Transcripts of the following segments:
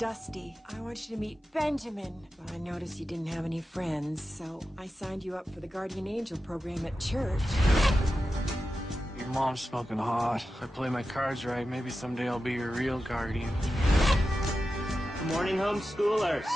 Dusty. I want you to meet Benjamin. Well, I noticed you didn't have any friends, so I signed you up for the Guardian Angel program at church. Your mom's smoking hot. If I play my cards right, maybe someday I'll be your real guardian. Good morning, homeschoolers.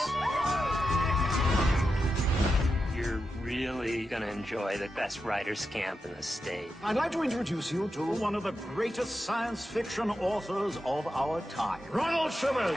You're really gonna enjoy the best writers' camp in the state. I'd like to introduce you to one of the greatest science fiction authors of our time, Ronald Chevalier.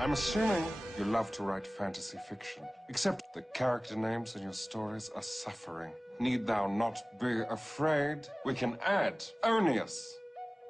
I'm assuming you love to write fantasy fiction. Except the character names in your stories are suffering. Need thou not be afraid? We can add Onius,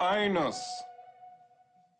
Ainus,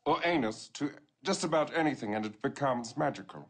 or Anus to just about anything and it becomes magical.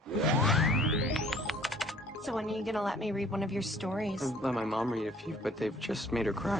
So when are you gonna let me read one of your stories? I'd let my mom read a few, but they've just made her cry.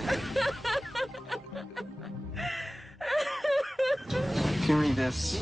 you can read this.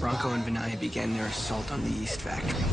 Bronco and Vinaya began their assault on the Yeast Factory.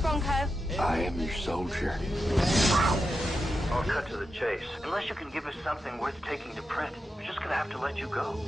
Bronco. I am your soldier. I'll cut to the chase. Unless you can give us something worth taking to print, we're just gonna have to let you go.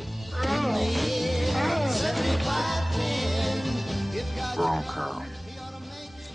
Bronco.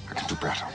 I can do better.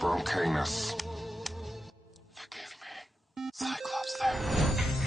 Broncanus. Forgive me. Cyclops there.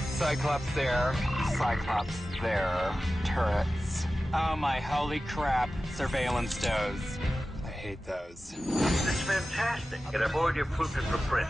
Cyclops there. Cyclops there. Turrets. Oh my holy crap. Surveillance does. I hate those. It's fantastic. Get aboard your Pluton for print.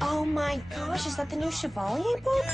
Oh my gosh, is that the new Chevalier book?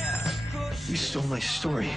You stole my story.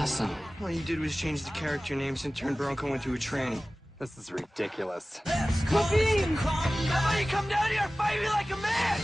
Awesome. All you did was change the character names and turn Bronco into a tranny. This is ridiculous. Somebody come down here and fight me like a man!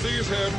Seize him!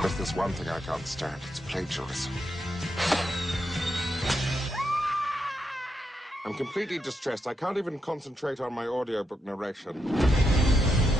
There's this one thing I can't stand. It's plagiarism. I'm completely distressed. I can't even concentrate on my audiobook narration.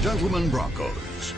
Gentlemen Broncos,